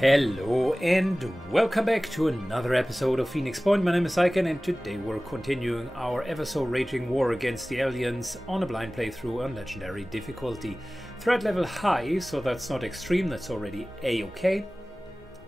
Hello and welcome back to another episode of Phoenix Point. My name is Syken and today we're continuing our ever so raging war against the aliens on a blind playthrough on legendary difficulty. Threat level high, so that's not extreme, that's already a-okay.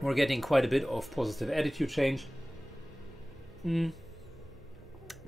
We're getting quite a bit of positive attitude change. Mm.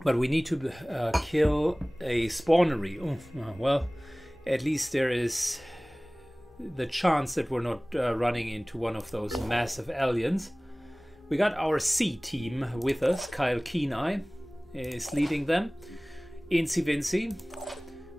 But we need to uh, kill a spawnery. Oh, well, at least there is the chance that we're not uh, running into one of those massive aliens. We got our C team with us. Kyle Kenai is leading them. Incy Vinci.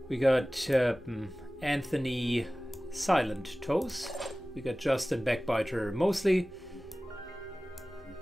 We got um, Anthony Silent Toes. We got Justin Backbiter mostly.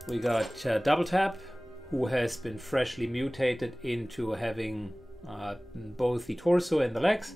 We got uh, Double Tap, who has been freshly mutated into having uh, both the torso and the legs.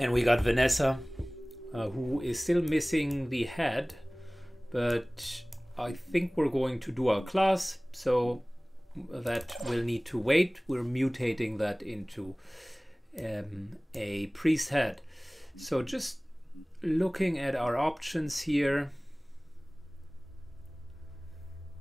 And we got Vanessa, uh, who is still missing the head, but I think we're going to do our class, so that will need to wait. We're mutating that into um, a priest head. So just looking at our options here.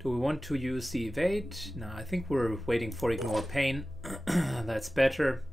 Do we want to use the evade? No, I think we're waiting for ignore pain. That's better.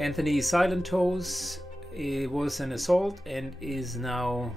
Anthony Silent Toes it was an assault and is now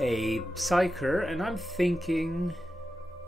a psyker and I'm thinking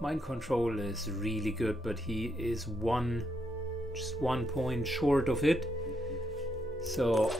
mind control is really good but he is one just one point short of it. So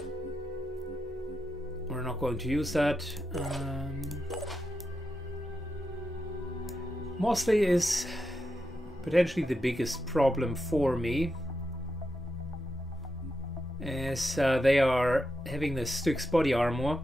we're not going to use that. Um, Mosley is potentially the biggest problem for me as uh, they are having the Styx body armor.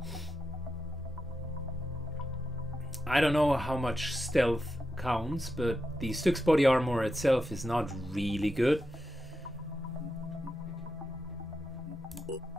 I don't know how much stealth counts, but the Styx body armor itself is not really good.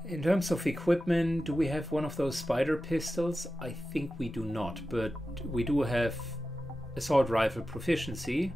In terms of equipment, do we have one of those spider pistols? I think we do not, but we do have assault rifle proficiency.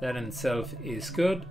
That in itself is good.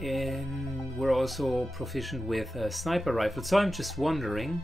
And we're also proficient with a sniper rifle. So I'm just wondering,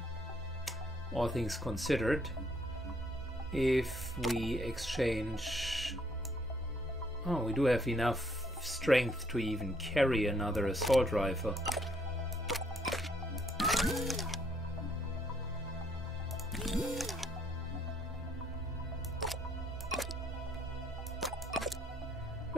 all things considered, if we exchange... Oh, we do have enough strength to even carry another assault rifle.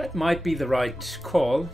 That might be the right call.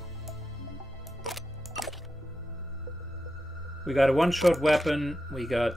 We got a one-shot weapon, we got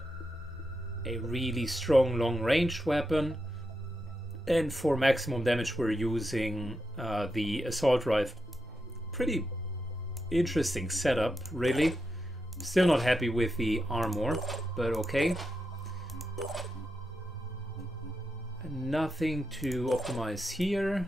a really strong long-range weapon, and for maximum damage we're using uh, the assault rifle. Pretty interesting setup, really. Still not happy with the armor, but okay. Nothing to optimize here.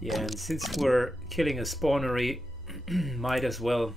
Yeah, and since we're killing a spawnery, might as well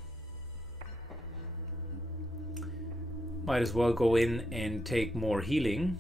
might as well go in and take more healing.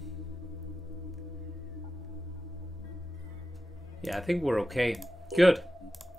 Yeah, I think we're okay. Good.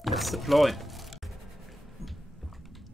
Let's deploy.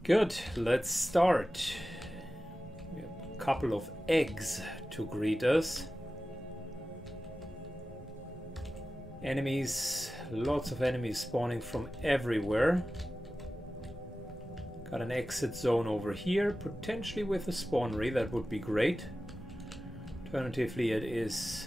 Good. Let's start. We have a couple of eggs to greet us. Enemies Lots of enemies spawning from everywhere. Got an exit zone over here, potentially with a spawnery, that would be great. Alternatively, it is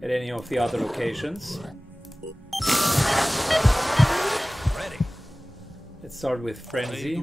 at any of the other locations. Ready. Let's start with Frenzy.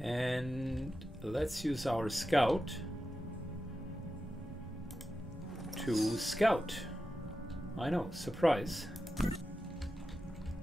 And let's use our scout to scout. I know, surprise.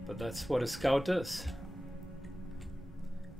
But that's what a scout does.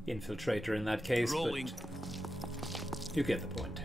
Infiltrator in that case, Rolling. but you get the point.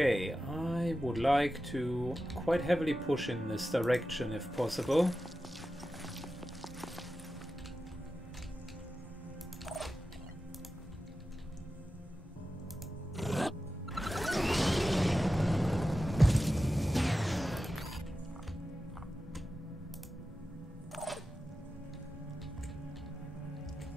Okay, I would like to quite heavily push in this direction if possible.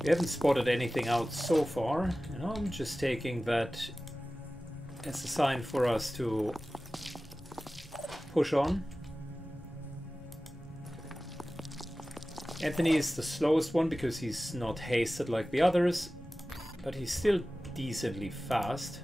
We haven't spotted anything out so far, I'm just taking that as a sign for us to push on. Anthony is the slowest one because he's not hasted like the others, but he's still decently fast.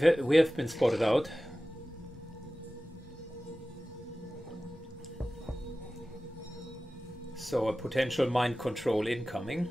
We've we have been spotted out. So a potential mind control incoming.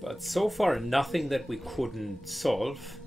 But so far nothing that we couldn't solve.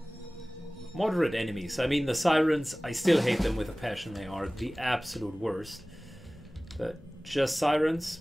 Moderate enemies. I mean the sirens, I still hate them with a passion. They are the absolute worst. But just sirens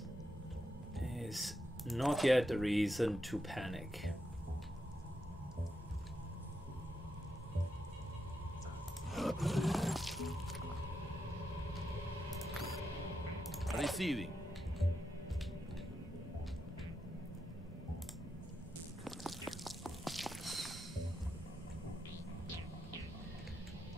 is not yet a reason to panic. Receiving.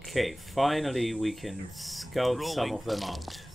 Okay, finally we can scout Rolling. some of them out.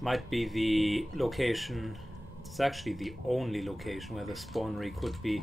Might be the location. It's actually the only location where the spawnery could be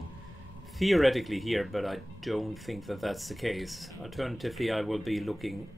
theoretically here, but I don't think that that's the case. Alternatively, I will be looking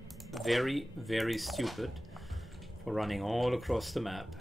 very, very stupid for running all across the map.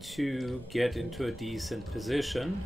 To get into a decent position,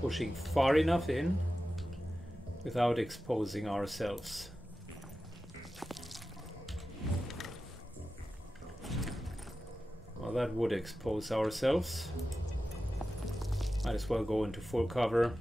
pushing far enough in without exposing ourselves. Well, that would expose ourselves. Might as well go into full cover.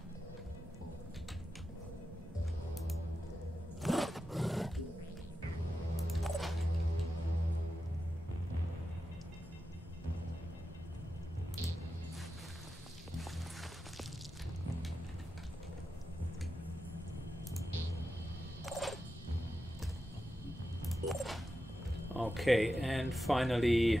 Okay, and finally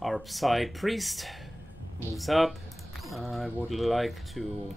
our Psy Priest moves up. I would like to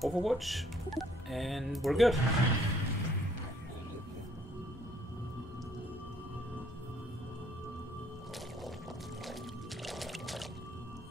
Overwatch and we're good.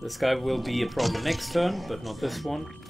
This guy will be a problem next turn, but not this one.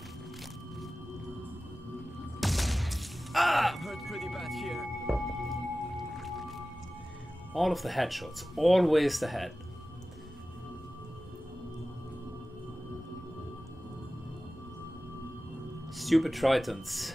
All of the headshots. Always the head. Stupid Tritons.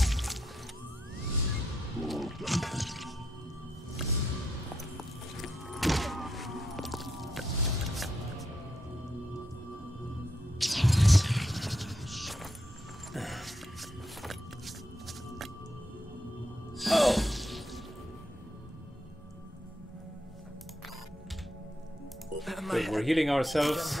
saving ourselves.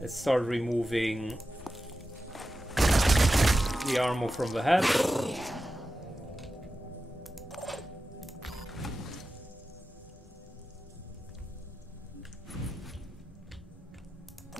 Let's start removing the armor from the head.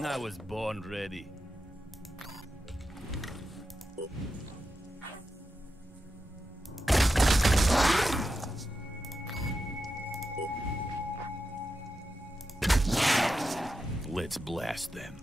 I was born ready. Let's blast them.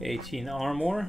18 armor.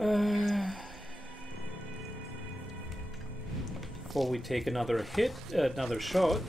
Uh, before we take another hit, another shot.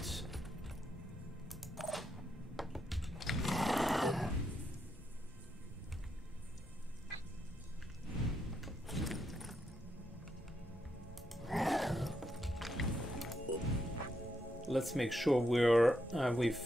Let's make sure we're uh, we've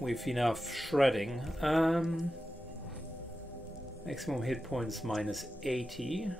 we've enough shredding. Um, maximum hit points minus 80.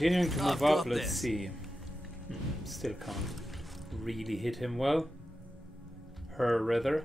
Continuing to move up. Let's this. see. Hmm, Still can't really hit him well. Her, rather.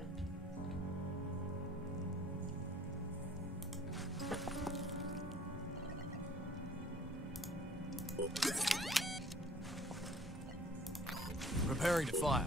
Preparing to fire.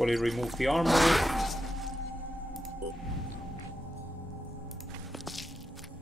Fully remove the armor.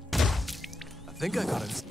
I think I got it.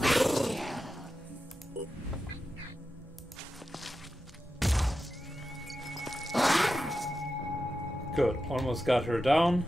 Good, almost got her down.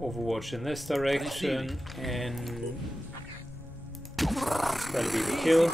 Overwatch in this direction, and that'll be the kill.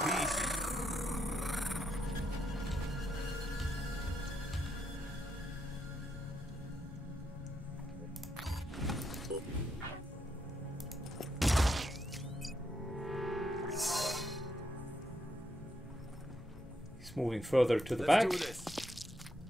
Further to the Let's back.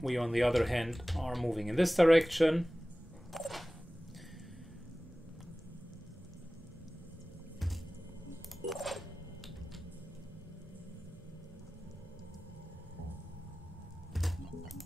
We, on the other hand, are moving in this direction.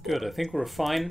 Good, I think we're fine.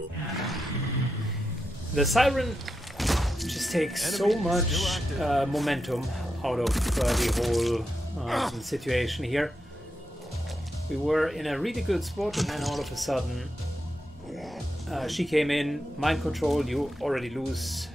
The siren just takes so much uh, momentum out of uh, the whole um, situation here. We were in a really good spot, and then all of a sudden, uh, she came in. Mind control. You already lose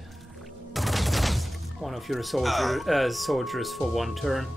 one of your soldier, uh, soldiers for one turn,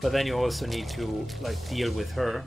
but then you also need to like deal with her.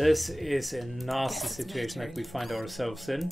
This is a nasty Guess it's my situation that we find ourselves in.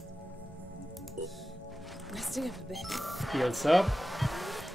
Resting up a bit. Heals up,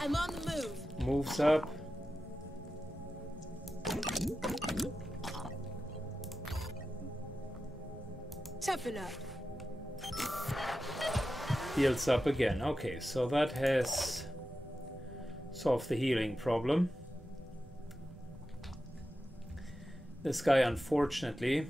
I'm on the move. moves up. Toughen up. heals up again. Okay, so that has solved the healing problem. This guy, unfortunately,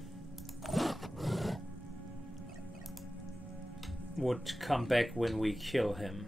would come back when we kill him.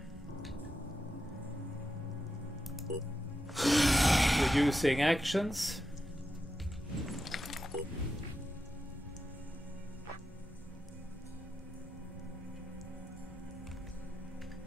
Reducing actions.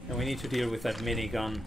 And we need to deal with that minigun.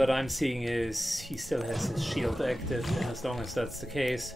That I'm seeing is he still has his shield active, and as long as that's the case,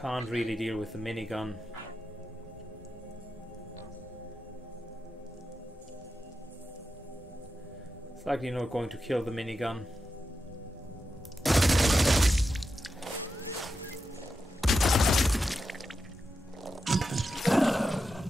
can't really deal with the minigun. It's likely not going to kill the minigun.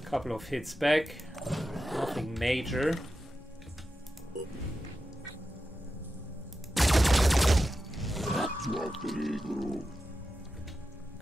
Couple of hits back, nothing major.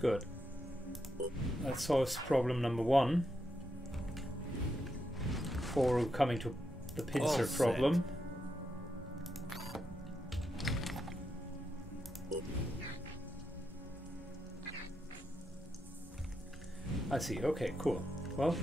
Good. That solves problem number one. For coming to the pincer oh, problem. I see. Okay, cool. Well,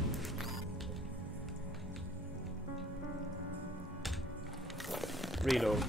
reload.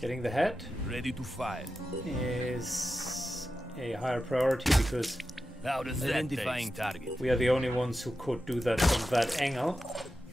Getting the head Ready to fire. is a higher priority because How does Identifying target. we are the only ones who could do that from that angle.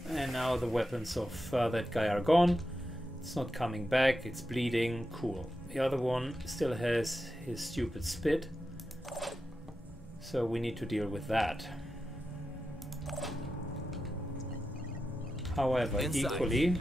And now the weapons of uh, that guy are gone. It's not coming back, it's bleeding, cool. The other one still has his stupid spit. So we need to deal with that. However, Inside. equally,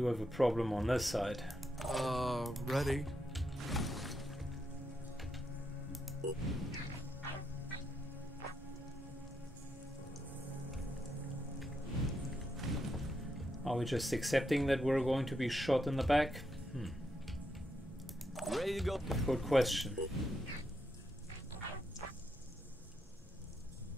do have a problem on this side. Uh, ready. Are we just accepting that we're going to be shot in the back? Ready to go. Good question.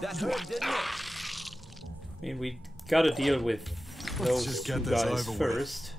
That hurt, didn't it? I mean, we gotta deal with Let's those just two get this guys over with. first.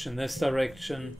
Overwatch in this direction.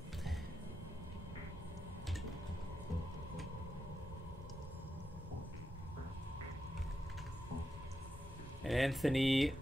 And Anthony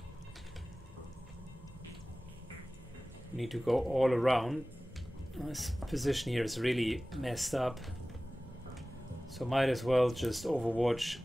need to go all around. This position here is really messed up. So might as well just overwatch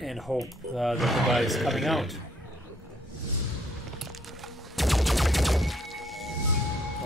and hope uh, that the guy is coming out.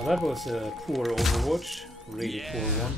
Well, that was a poor overwatch. Really poor one.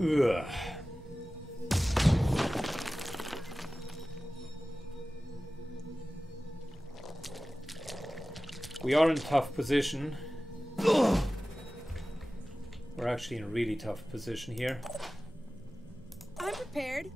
Ugh. We are in tough position. Actually in a really tough position here. I'm prepared.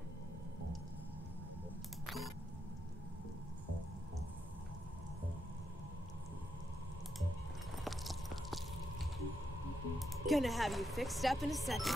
Gonna have you fixed up in a second.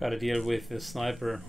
Gotta deal with the sniper.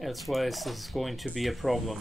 Elsewise, this is going to be a problem.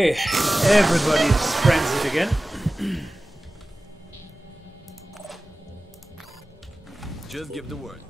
Okay, everybody's frenzied again. Just give the word.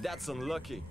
That's unlucky.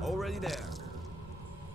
Already there.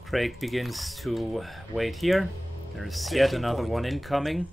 Craig begins to wait here. There's yet another one incoming.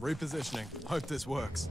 Repositioning. Hope this works.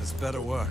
This better work.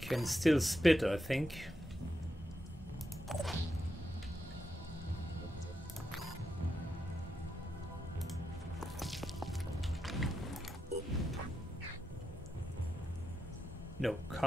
Can still spit, I think.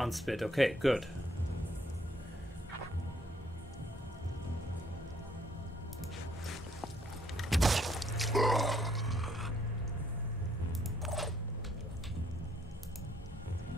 Can't spit. Okay, good.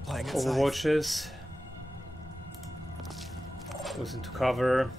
Playing it safe. Overwatches. Goes into cover.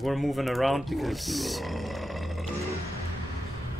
We're moving around because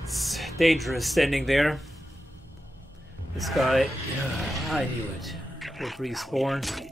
it's dangerous standing there. This guy, I knew it, would respawn.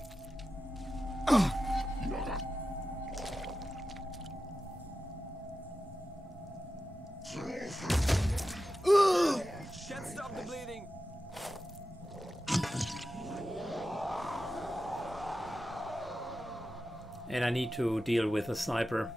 Deal with a sniper.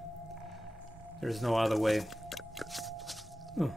There's no other way. Ooh.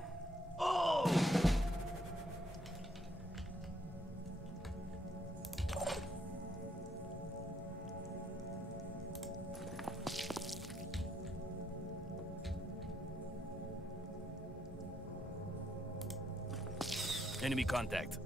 Enemy contact.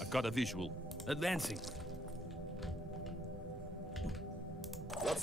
I've got a visual. Advancing.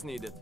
Needed?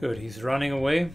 Good, he's running away.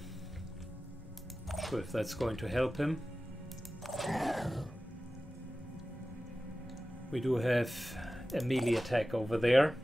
Sure if that's going to help him. We do have a melee attack over there.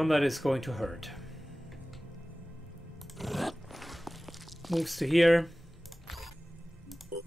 One that is going to hurt. Moves to here. Need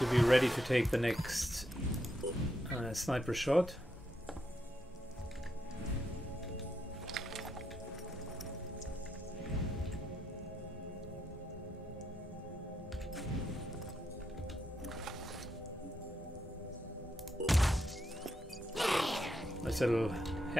to be ready to take the next uh, sniper shot.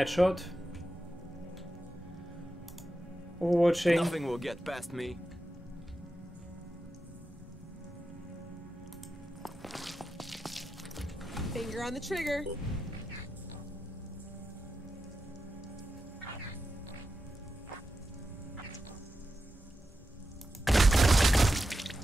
Headshot. Overwatching. Nothing will get past me. Finger on the trigger.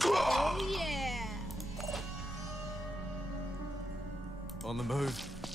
Oh yeah. On the move.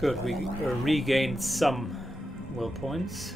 Good, we uh, regained some will points.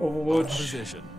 Overwatch. Position.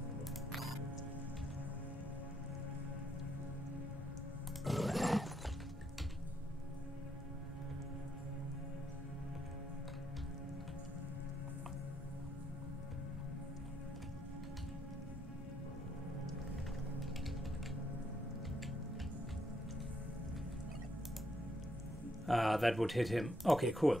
Would hit him. Okay, cool.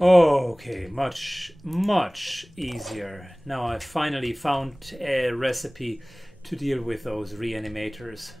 Okay, much, much easier. Now I finally found a recipe to deal with those reanimators.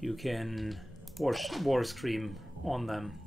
You can war, war scream on them.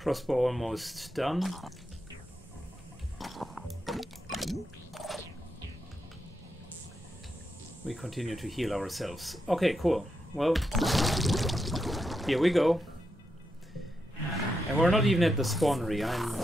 Crossbow almost done. We continue to heal ourselves. Okay, cool. Well, here we go. And we're not even at the spawnery. I'm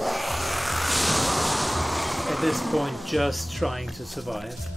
at this point just trying to survive.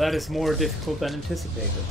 That is more difficult than anticipated.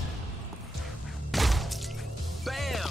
Bam!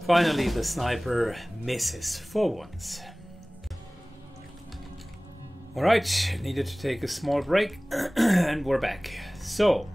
Finally, the sniper misses for once. Alright, needed to take a small break and we're back. So,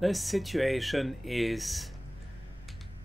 this situation is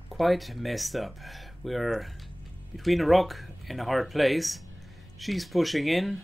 quite messed up. We're between a rock and a hard place. She's pushing in,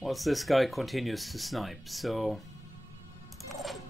whilst this guy continues to snipe. So,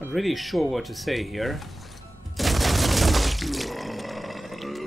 not really sure what to say here.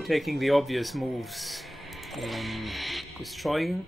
Taking the obvious moves in destroying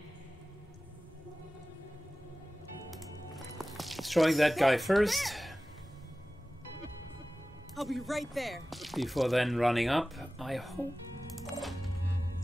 destroying that guy first I'll be right there. before then running up. I hope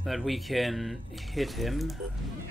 that we can hit him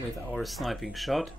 with our sniping shot.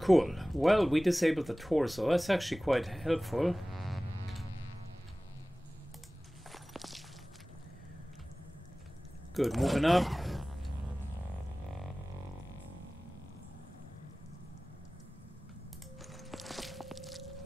Cool. Well, we disabled the torso. That's actually quite helpful. Good. Moving up.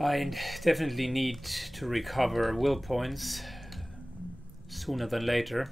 I definitely need to recover will points sooner than later.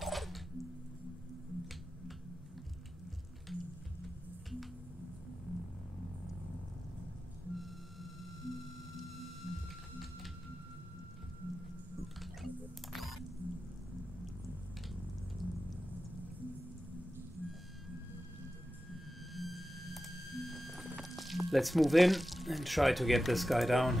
Let's move in and try to get this guy down.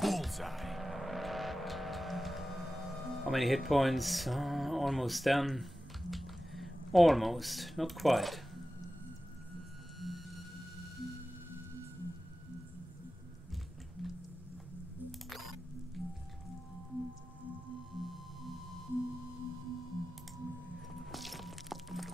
Bullseye. How many hit points? Uh, almost done. Almost, not quite.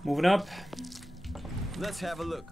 Moving up. Let's have a look.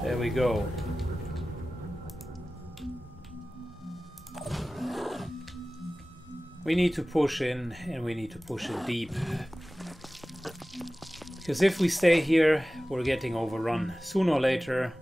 There we go. We need to push in and we need to push in deep. Because if we stay here, we're getting overrun. Sooner or later,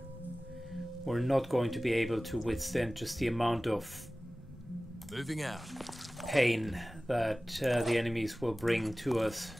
we're not going to be able to withstand just the amount of Moving out. Pain that uh, the enemies will bring to us.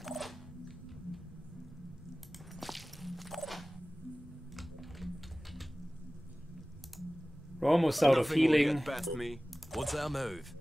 We're almost out of Nothing will healing. get past me. What's our move?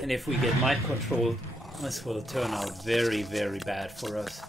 And if we get mind control, this will turn out very, very bad for us.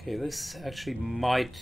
Okay, this actually might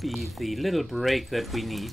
be the little break that we need.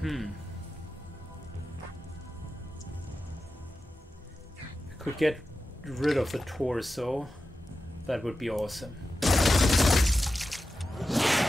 Hmm. Could get rid of the torso. That would be awesome.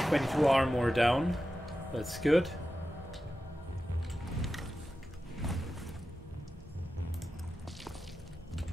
22 armor down. That's good.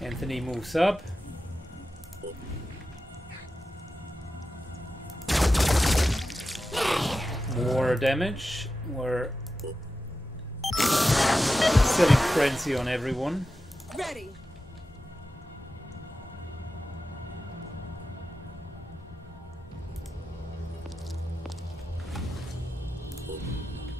Anthony moves up. More damage. We're setting frenzy on everyone. Ready.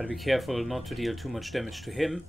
Gotta be careful not to deal too much damage to him.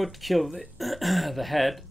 Could kill the, the head.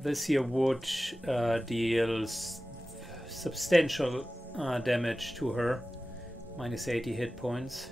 This here would uh, deal substantial uh, damage to her. Minus 80 hit points.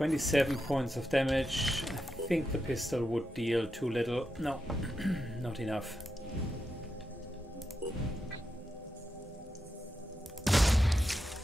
27 points of damage. I think the pistol would deal too little. No, not enough.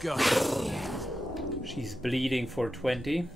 Go. She's bleeding for 20.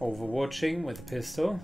Overwatching with a pistol.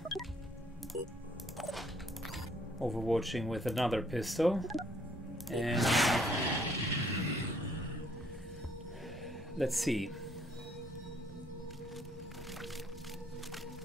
Overwatching with another pistol. And let's see.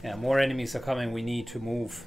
Yeah, more enemies are coming. We need to move.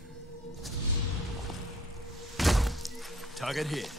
Target hit.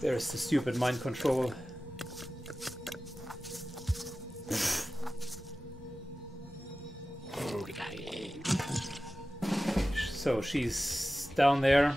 There's the stupid mind control. So she's down there.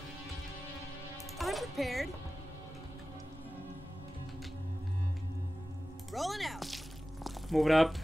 I'm prepared. Rolling out. Moving up.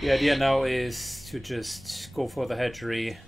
The idea now is to just go for the hatchery.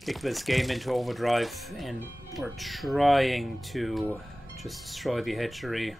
Kick this game into overdrive and we're trying to just destroy the hatchery.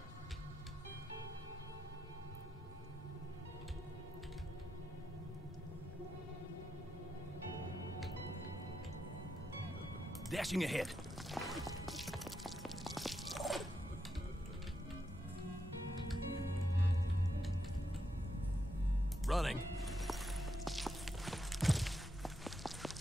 Dashing ahead. Running.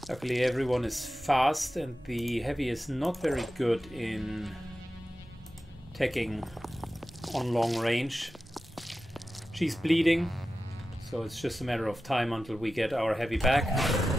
Luckily everyone is fast and the heavy is not very good in taking on long range. She's bleeding, so it's just a matter of time until we get our heavy back.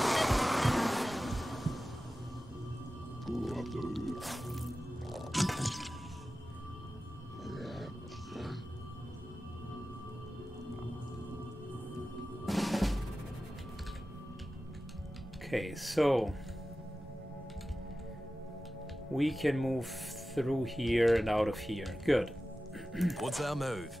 Can move through here and out of here. Good. What's our move?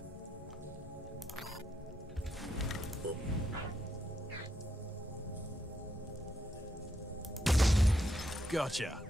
Gotcha.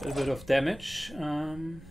A little bit of damage. Um,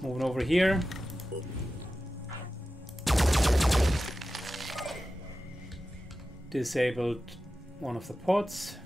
moving over here. Disabled one of the pods.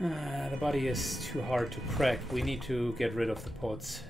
Uh, the body is too hard to crack. We need to get rid of the pods.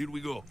Here we go.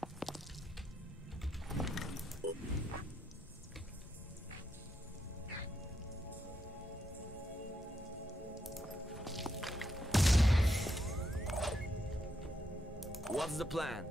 What's the plan?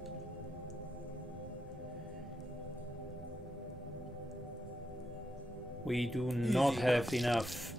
We do not have enough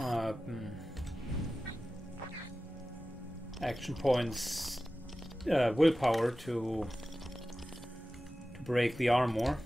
uh, mm, action points, uh, willpower to to break the armor.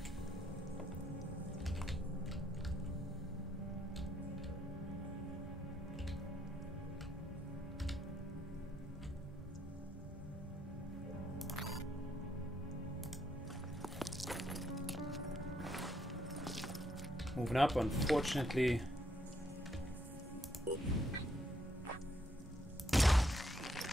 Moving up, unfortunately.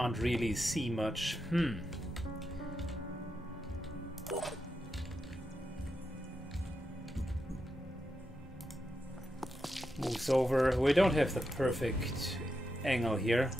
Can't really see much. Hmm. Moves over. We don't have the perfect angle here.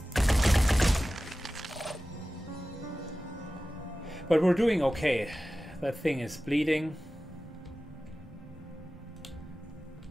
But we're doing okay. That thing is bleeding.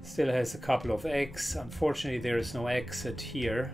Still has a couple of eggs. Unfortunately, there is no exit here.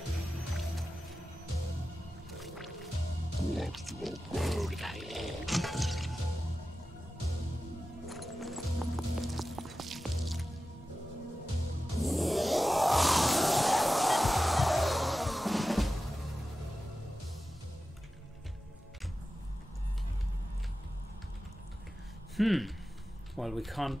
We can't.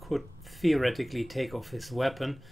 Could theoretically take off his weapon,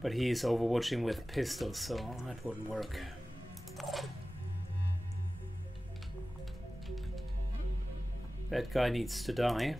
but he is overwatching with pistols, so that wouldn't work. That guy needs to die.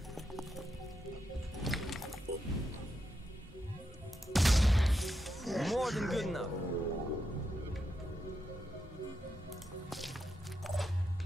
More than good enough.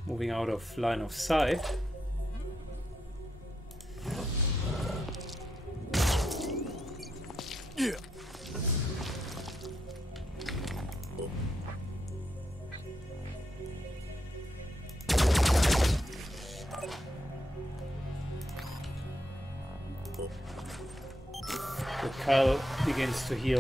Moving out of line of sight.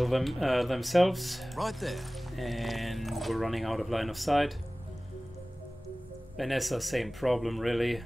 Begins to heal them uh, themselves, Right there. and we're running out of line of sight. Vanessa, same problem, really.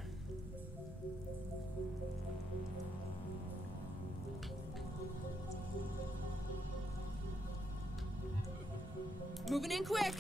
Moving in quick.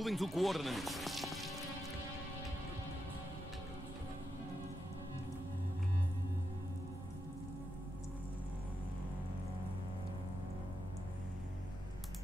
Moving to coordinates.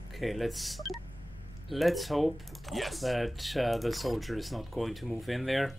Okay, let's let's hope Yes. that uh, the soldier is not going to move in there.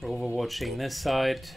We're overwatching this side.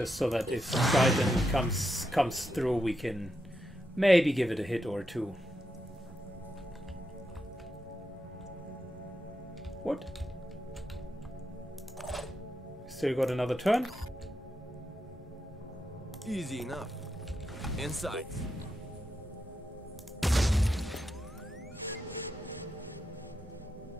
Just so that if Trident comes comes through, we can Maybe give it a hit or two. What? Still got another turn? Easy enough. Inside.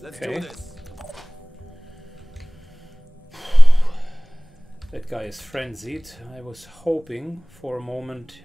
Let's Okay. do this. That guy is frenzied. I was hoping for a moment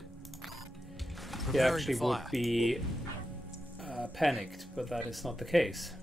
he actually would be uh, panicked, but that is not the case.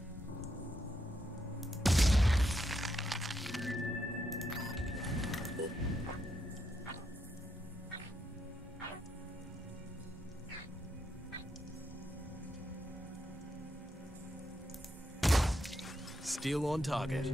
Steel on target.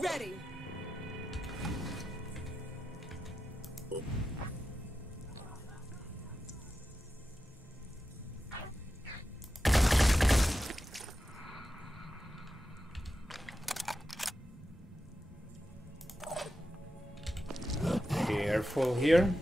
Ready. Here.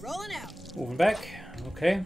Rolling out. Moving back. Okay.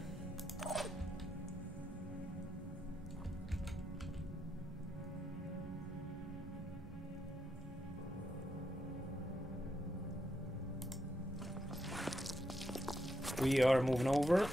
Are moving over.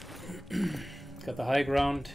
Got the high ground.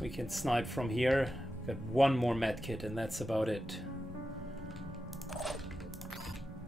We can snipe from here. Got one more med kit and that's about it.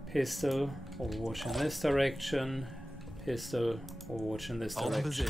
Pistol, overwatch in this direction. Pistol, overwatch in this direction.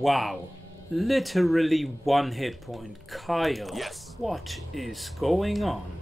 Wow. Literally one hit point. Kyle. Yes. What is going on?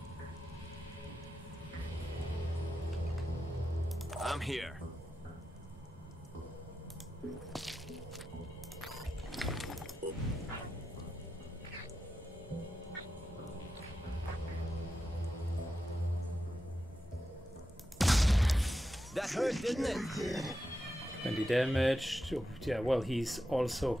Damage. Oh, yeah, well, he's also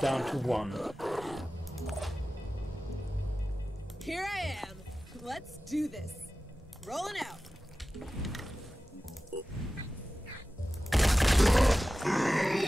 down to one. Here I am. Let's do this. Rolling out.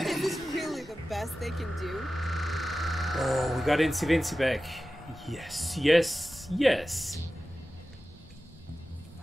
Is this really the best they can do? Oh, we got Incy Vincy back. Yes, yes, yes.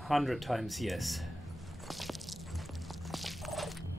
Hundred times yes.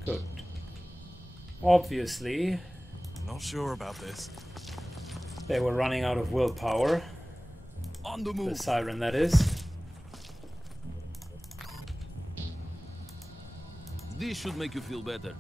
Good. Obviously, I'm not sure about this. they were running out of willpower. On the move. The siren, that is. This should make you feel better.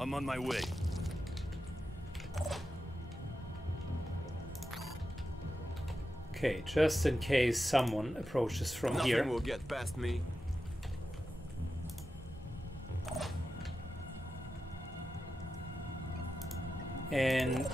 I'm on my way. Okay, just in case someone approaches from Nothing here. will get past me. And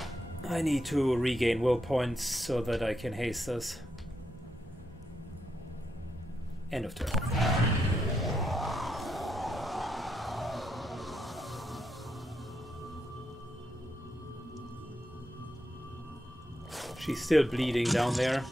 I need to regain will points so that I can haste us. End of turn. She's still bleeding down there.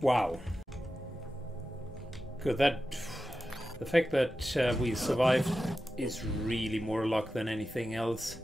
Wow. Good, that... The fact that uh, we survived is really more luck than anything else.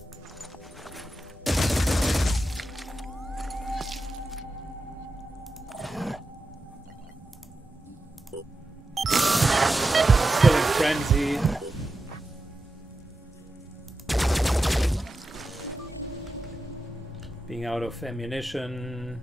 Out of ammunition.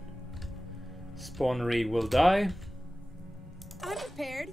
Spawnery will die. I'm prepared.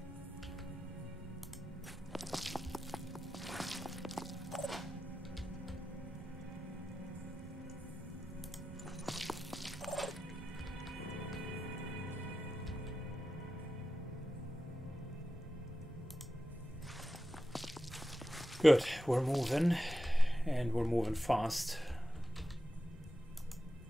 Good, we're moving. And we're moving fast.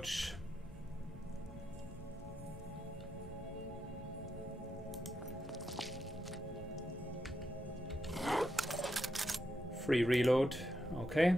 Overwatch. Free reload. Okay.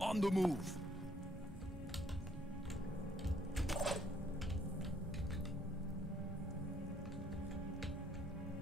On the move.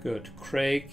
Good. Craig.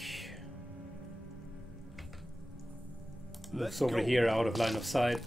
Moves over here out of line of sight.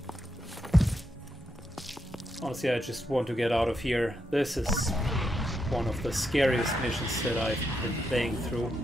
Honestly, I just want to get out of here. This is one of the scariest missions that I've been playing through.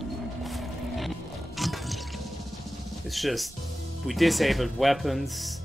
It's just, we disabled weapons.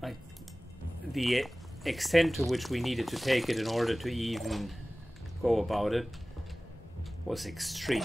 Like, the extent to which we needed to take it in order to even go about it was extreme.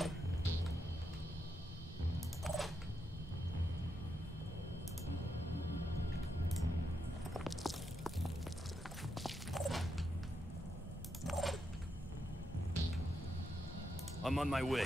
I'm on my way.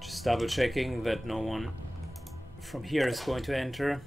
Just double checking that no one from here is going to enter.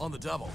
On the double.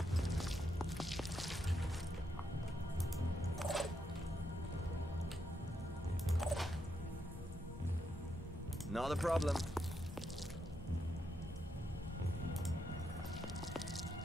Problem.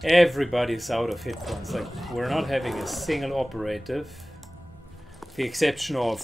Everybody's out of hit points. Like we're not having a single operative, with the exception of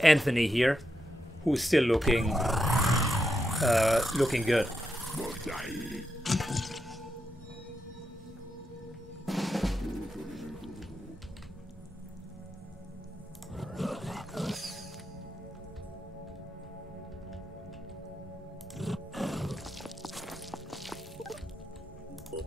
Anthony here, who's still looking uh, looking good.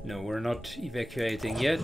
No, we're not evacuating yet.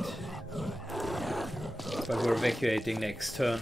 But we're evacuating next turn.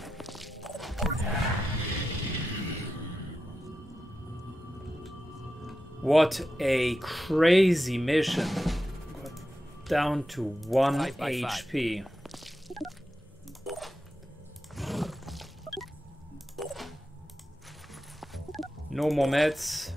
What a crazy mission. Got down to 1 Five by five. HP. No more meds.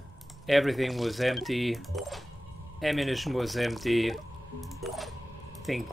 Everything was empty. Ammunition was empty. I think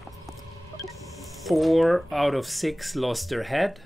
four out of six lost their head.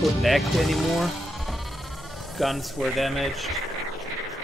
Couldn't act anymore. Guns were damaged.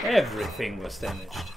Everything was damaged.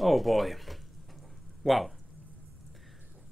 Oh boy. Wow.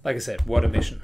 Like I said, what a mission.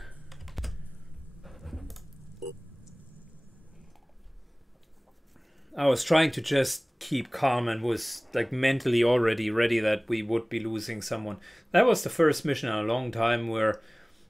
I was trying to just keep calm and was like mentally already ready that we would be losing someone. That was the first mission in a long time where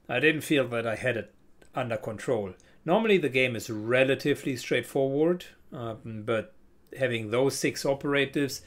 I didn't feel that I had it under control. Normally the game is relatively straightforward, um, but having those six operatives,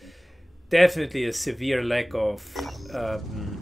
definitely a severe lack of um,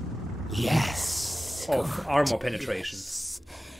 Yes. of armor penetration.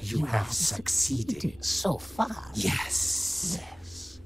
You have succeeded. So far. Yes.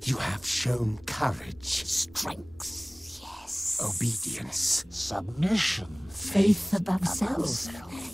You have shown courage, Strength. Yes. obedience, Submission. faith Above self.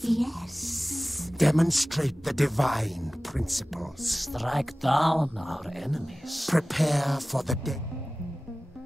Yes. Demonstrate the divine principles. Strike down our enemies. Prepare for the day.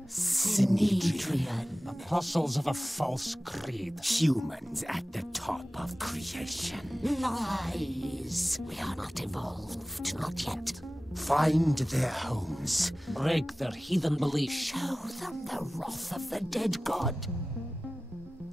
Synedrion. Synedrion. Apostles of a false creed. Humans at the top of creation. Lies. We are not evolved. Not yet. Find their homes. Break their heathen beliefs. Show them the wrath of the dead god.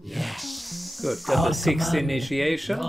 Yes. Good, got the sixth initiation.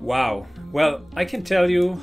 Wow. Well, I can tell you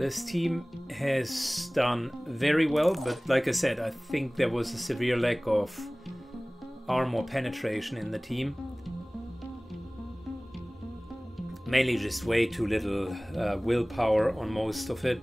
This team has done very well, but like I said, I think there was a severe lack of armor penetration in the team. Mainly just way too little uh, willpower on most of it.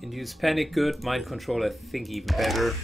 Induce panic, good. Mind control, I think even better.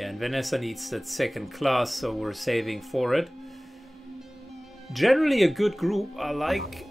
Yeah, and Vanessa needs that second class, so we're saving for it. Generally a good group. I like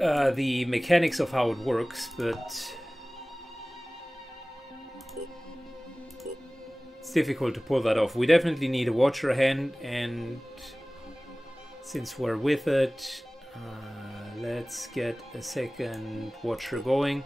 uh, the mechanics of how it works, but it's difficult to pull that off. We definitely need a Watcher hand, and since we're with it, uh, let's get a second Watcher going.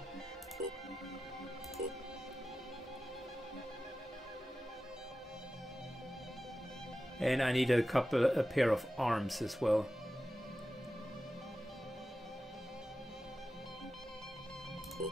And I need a couple, a pair of arms as well.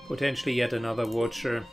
Potentially yet another Watcher.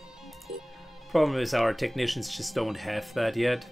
Problem is our technicians just don't have that yet.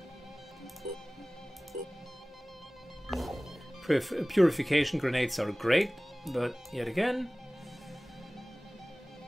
Purif purification grenades are great, but yet again,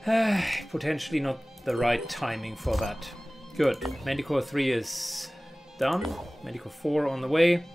potentially not the right timing for that. Good. Manticore 3 is done. Medical 4 on the way.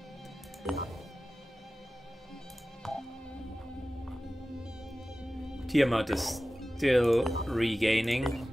Tiamat is still regaining.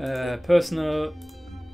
Uh, personal,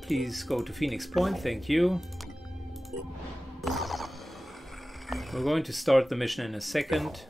please go to Phoenix Point, thank you. We're going to start the mission in a second.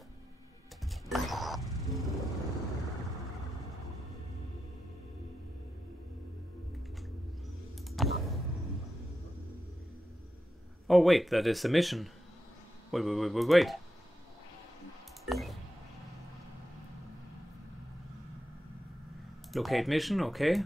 Oh wait, that is a mission. Wait, wait, wait, wait, wait. Locate mission, okay.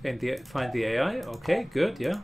Find the, find the AI, okay, good, yeah.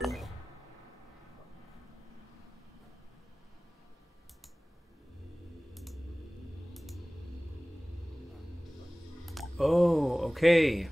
Okay.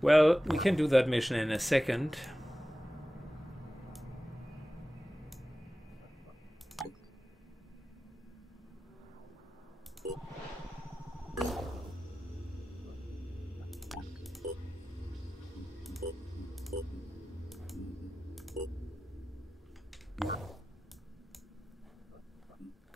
Well, we can do that mission in a second.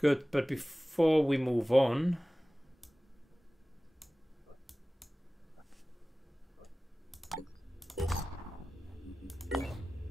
Good, but before we move on...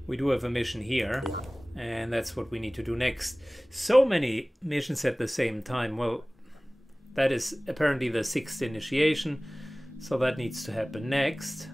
We do have a mission here, and that's what we need to do next. So many missions at the same time. Well, that is apparently the sixth initiation, so that needs to happen next.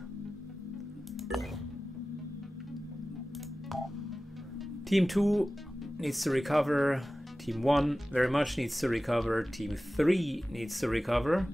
Team 2 needs to recover Team 1 very much needs to recover. Team 3 needs to recover.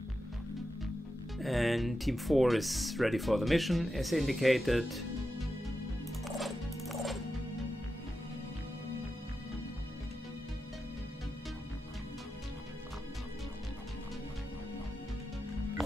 And Team 4 is ready for the mission as indicated.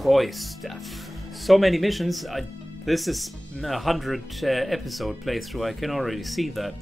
Boy, stuff. So many missions. I, this is a hundred uh, episode playthrough. I can already see that.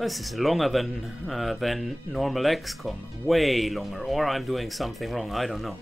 This is longer than uh, than normal XCOM, way longer, or I'm doing something wrong, I don't know.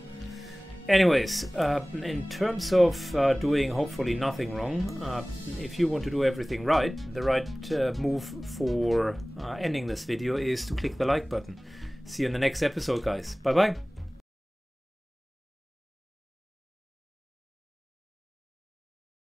Anyways, uh, in terms of uh, doing hopefully nothing wrong, uh, if you want to do everything right, the right uh, move for uh, ending this video is to click the like button. See you in the next episode, guys. Bye bye.